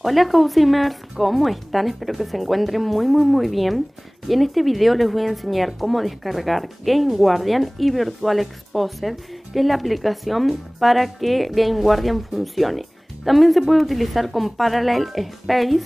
Hola Housimers, ¿cómo están? Espero que se encuentren muy muy muy bien y en este video les voy a enseñar cómo descargar Game Guardian y Virtual Exposed que es la aplicación para que Game Guardian funcione. También se puede utilizar con Parallel Space,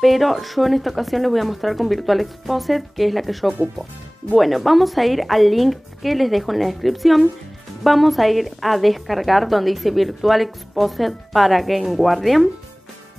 pero yo en esta ocasión les voy a mostrar con Virtual Exposed, que es la que yo ocupo. Bueno, vamos a ir al link que les dejo en la descripción. Vamos a ir a descargar donde dice Virtual Exposed para Game Guardian.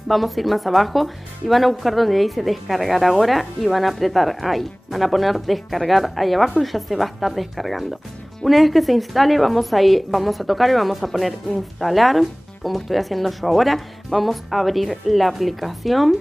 Vamos a ir más abajo y van a buscar donde dice descargar ahora y van a apretar ahí. Van a poner descargar ahí abajo y ya se va a estar descargando. Una vez que se instale vamos a, ir, vamos a tocar y vamos a poner instalar como estoy haciendo yo ahora. Vamos a abrir la aplicación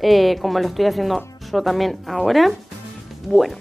eh, como lo estoy haciendo yo también ahora. Bueno,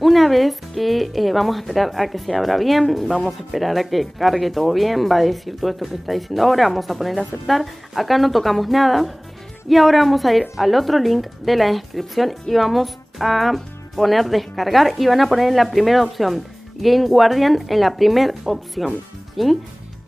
una vez que eh, vamos a esperar a que se abra bien, vamos a esperar a que cargue todo bien, va a decir todo esto que está diciendo ahora, vamos a poner a aceptar. Acá no tocamos nada. Y ahora vamos a ir al otro link de la descripción y vamos a poner descargar y van a poner en la primera opción Game Guardian en la primera opción. ¿sí?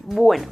Bueno,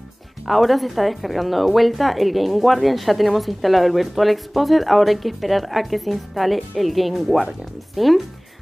ahora se está descargando de vuelta el Game Guardian. Ya tenemos instalado el Virtual Exposed. Ahora hay que esperar a que se instale el Game Guardian. ¿sí?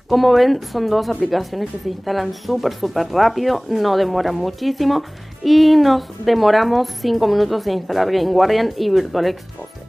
Como ven, son dos aplicaciones que se instalan súper, súper rápido. No demoran muchísimo. Y nos demoramos 5 minutos en instalar Game Guardian y Virtual Exposed.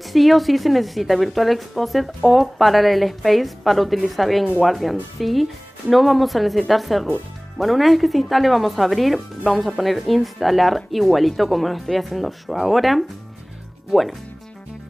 Sí o sí se necesita Virtual Exposed o Parallel Space para utilizar Game Guardian. Sí, no vamos a necesitar root. Bueno, una vez que se instale vamos a abrir, vamos a poner instalar igualito como lo estoy haciendo yo ahora. Bueno,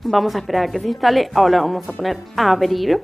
vamos a esperar a que se instale. Ahora vamos a poner abrir.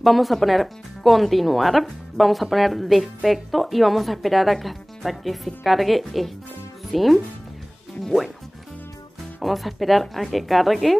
Vamos a poner continuar. Vamos a poner defecto y vamos a esperar a que, hasta que se cargue esto. ¿Sí? Bueno, vamos a esperar a que cargue.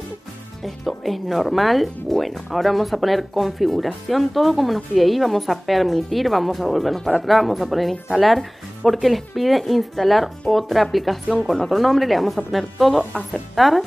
Esto es normal. Bueno, ahora vamos a poner configuración. Todo como nos pide ahí. Vamos a permitir. Vamos a volvernos para atrás. Vamos a poner instalar. Porque les pide instalar otra aplicación con otro nombre. Le vamos a poner todo. Aceptar.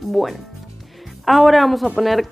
Bueno. Ahora vamos a poner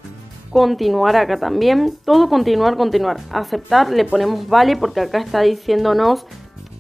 continuar acá también. Todo continuar, continuar. Aceptar. Le ponemos vale. Porque acá está diciéndonos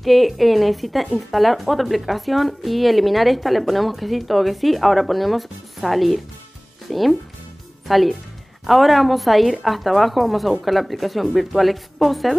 que eh, necesita instalar otra aplicación. Y eliminar esta. Le ponemos que sí. Todo que sí. Ahora ponemos salir. Salir. Ahora vamos a ir hasta abajo, vamos a buscar la aplicación Virtual Exposed,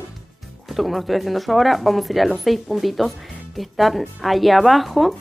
justo como lo estoy haciendo yo ahora. Vamos a ir a los seis puntitos que están ahí abajo,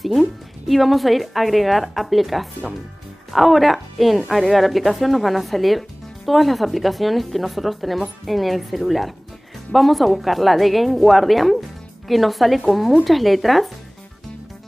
¿sí? Y vamos a ir a agregar aplicación. Ahora en agregar aplicación nos van a salir todas las aplicaciones que nosotros tenemos en el celular. Vamos a buscar la de Game Guardian, que nos sale con muchas letras,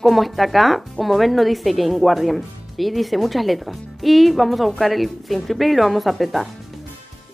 como está acá. Como ven no dice Game Guardian, Dice muchas letras. Y vamos a buscar el Free Play y lo vamos a apretar.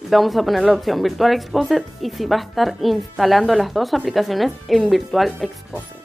Vamos a poner la opción Virtual Exposed y si va a estar instalando las dos aplicaciones en Virtual Exposed.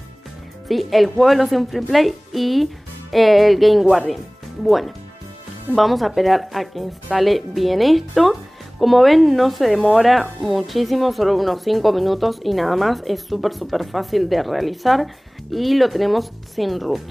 ¿Sí? El juego de los Free Play y el Game Guardian. Bueno, vamos a esperar a que instale bien esto. Como ven no se demora muchísimo, solo unos 5 minutos y nada más. Es súper súper fácil de realizar y lo tenemos sin root.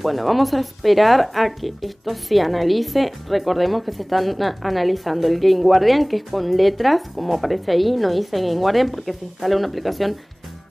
Bueno, vamos a esperar a que esto se analice. Recordemos que se están analizando el Game Guardian, que es con letras, como aparece ahí. No dice Game Guardian porque se instala una aplicación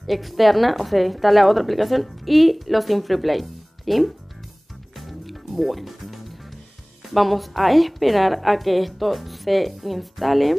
externa, o se instala otra aplicación, y los in Free Play. ¿sí? Bueno, vamos a esperar a que esto se instale.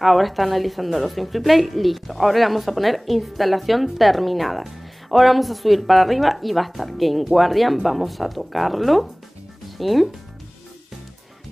Ahora está analizando los in Free Play. Listo. Ahora le vamos a poner instalación terminada. Ahora vamos a subir para arriba y va a estar Game Guardian. Vamos a tocarlo. ¿sí?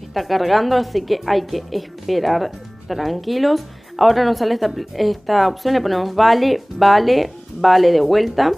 Está cargando, así que hay que esperar tranquilos. Ahora nos sale esta, opción, le ponemos vale, vale, vale de vuelta.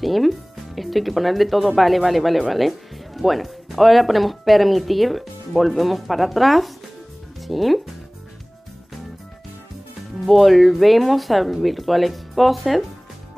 ¿sí? Esto hay que ponerle todo vale, vale, vale, vale. Bueno, ahora ponemos permitir, volvemos para atrás. ¿sí? Volvemos al Virtual Exposed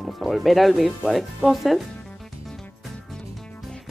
Vamos a volver al Virtual Exposed.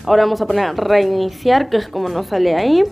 Ahora vamos a poner reiniciar, que es como nos sale ahí.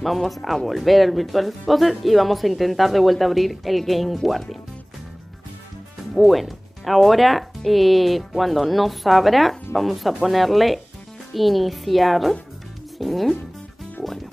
Vamos a volver al Virtual Exposed y vamos a intentar de vuelta abrir el Game Guardian. Bueno, ahora eh, cuando nos abra, vamos a ponerle iniciar. ¿sí? Bueno,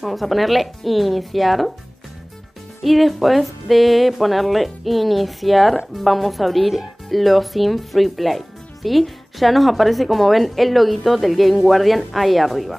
vamos a ponerle iniciar. Y después de ponerle iniciar, vamos a abrir los Sim Free Play. ¿sí? Ya nos aparece, como ven, el loguito del Game Guardian ahí arriba.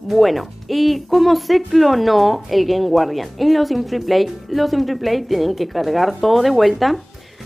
Bueno, ¿y cómo se clonó el Game Guardian? En los Sim Free Play, los Sim Free Play tienen que cargar todo de vuelta.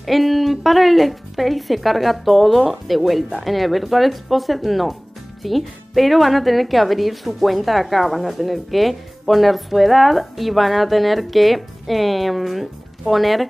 En Parallel Space se carga todo de vuelta. En el Virtual Exposer no. ¿Sí? Pero van a tener que abrir su cuenta acá, van a tener que poner su edad y van a tener que em, poner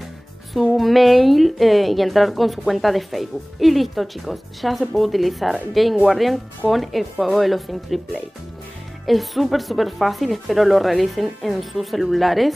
su mail eh, y entrar con su cuenta de Facebook. Y listo chicos, ya se puede utilizar Game Guardian con el juego de los Sim Free Play. Es súper súper fácil, espero lo realicen en sus celulares.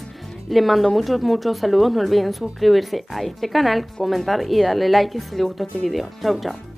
Le mando muchos muchos saludos, no olviden suscribirse a este canal, comentar y darle like si les gustó este video. Chau chau.